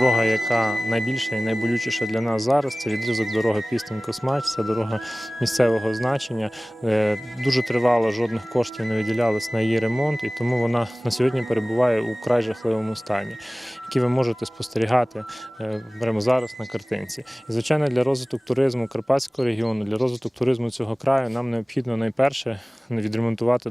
дорога, яка найбільша і найболючіша для нас зараз, це відрізок дороги пістень Космач, це дорога місцевого значення. Е, Дуже тривало, жодних коштів не виділялось на її ремонт, і тому вона на сьогодні перебуває у край жахливому стані, який ви можете спостерігати е, прямо зараз на картинці. І звичайно, для розвитку туризму Карпатського регіону, для розвитку туризму цього краю нам необхідно найперше відремонтувати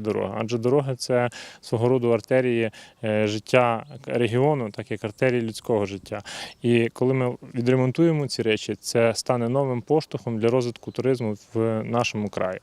дорогу. Адже дороги це свого роду артерії е, життя регіону, так як артерії людського життя. І коли ми відремонтуємо ці речі, це стане новим поштовхом для розвитку туризму в нашому краї.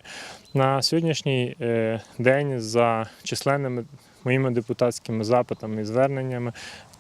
На сьогоднішній е, день за численними моїми депутатськими запитами і зверненнями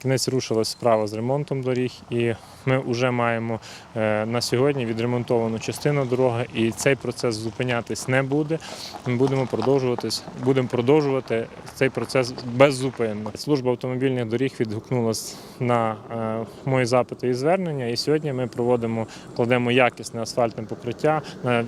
кінець рушилась справа з ремонтом доріг, і ми вже маємо е, на сьогодні відремонтовану частину дороги, і цей процес зупинятись не буде. Ми будемо продовжуватись, будемо продовжувати цей процес беззупинно. Служба автомобільних доріг відгукнулась на е, мої запити і звернення. І сьогодні ми проводимо, кладемо якісне асфальтне покриття на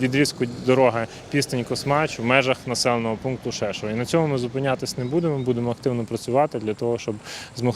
відрізку дороги пістень Космач в межах населеного пункту Шешово. І на цьому ми зупинятись не будемо. Будемо активно працювати для того, щоб змогти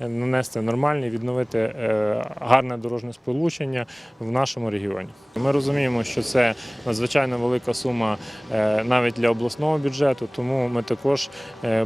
е, нанести нормальне, відновити е, гарне дорожнє сполучення в нашому регіоні. Ми розуміємо, що це надзвичайно велика сума е, навіть для обласного бюджету, тому ми також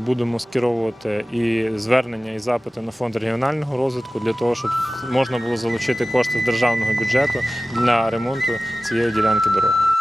будемо скеровувати і звернення, і запити на фонд регіонального розвитку для того, щоб можна було залучити кошти з державного бюджету для ремонту цієї ділянки дороги.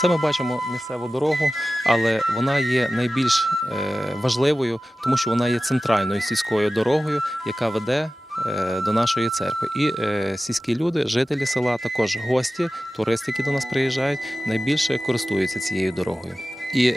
Це ми бачимо місцеву дорогу, але вона є найбільш е, важливою, тому що вона є центральною сільською дорогою, яка веде е, до нашої церкви. І е, сільські люди, жителі села, також гості, туристи, які до нас приїжджають, найбільше користуються цією дорогою. І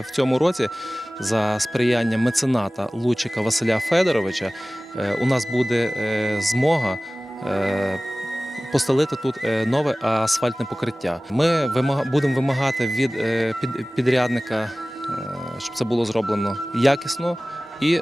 в цьому році, за сприяння мецената Лучика Василя Федоровича, у нас буде змога. Постелити тут е, нове асфальтне покриття. Ми будемо вимагати від е, підрядника, е, щоб це було зроблено якісно і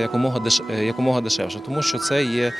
якомога, деш, якомога дешевше, тому що це є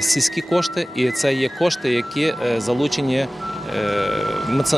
сільські кошти, і це є кошти, які залучені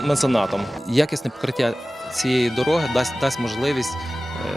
меценатом. Якісне покриття цієї дороги дасть, дасть можливість.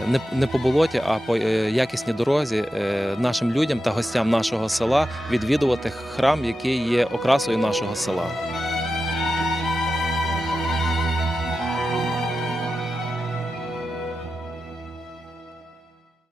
Е, Не, не по болоті, а по е, якісній дорозі е, нашим людям та гостям нашого села відвідувати храм, який є окрасою нашого села.